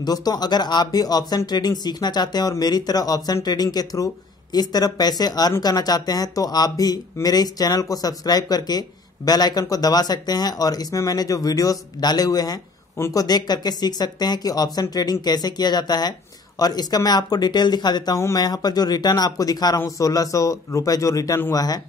दोस्तों, अगर आप भी ऑप्शन ट्रेडिंग सीखना चाहते हैं और मेरी तरह ऑप्शन ट्रेडिंग के थ्रू इस तरह पैसे अर्न करना चाहते हैं तो आप भी मेरे इस चैनल को सब्सक्राइब करके बेल आइकन को दबा सकते हैं और इसमें मैंने जो वीडियोस डाले हुए हैं, उनको देख करके सीख सकते हैं कि ऑप्शन ट्रेडिंग कैसे किया जाता है। और इसका मैं आपको डिटेल दिखा देता हूँ। मैं यहाँ पर जो रिटर्न आपको दिखा रहा हूँ, सोलह सौ रुपये जो रिटर्न हुआ है,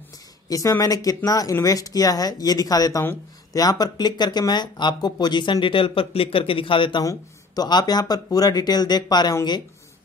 इसमें मैंने कितना इन्वेस्ट किया है, ये दिखा देता हूँ। तो यहाँ पर क्लिक करके मैं आपको पोजीशन डिटेल पर क्लिक करके दिखा देता हूँ। तो आप यहाँ पर पूरा डिटेल देख पा रहे होंगे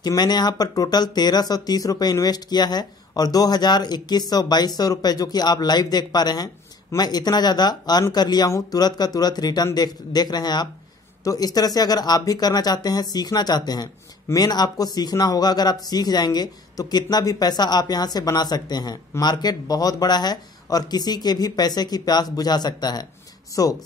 कि मैंने यहाँ पर टोटल तेरह सौ तीस रुपये इन्वेस्ट किया है और दो हज़ार इक्कीस सौ बाईस सौ रुपये जो कि आप लाइव देख पा रहे हैं मैं इतना ज़्यादा अर्न कर लिया हूँ तुरंत का तुरंत रिटर्न देख देख रहे हैं आप। तो इस तरह से अगर आप भी करना चाहते हैं सीखना चाहते हैं मेन आपको सीखना होगा अगर आप सीख जाएँगे तो कितना भी पैसा आप यहाँ से बना सकते हैं। मार्केट बहुत बड़ा है और किसी के भी पैसे की प्यास बुझा सकता है। सो so,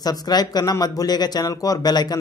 सब्सक्राइब करना मत भूलिएगा चैनल को और बेल आइकन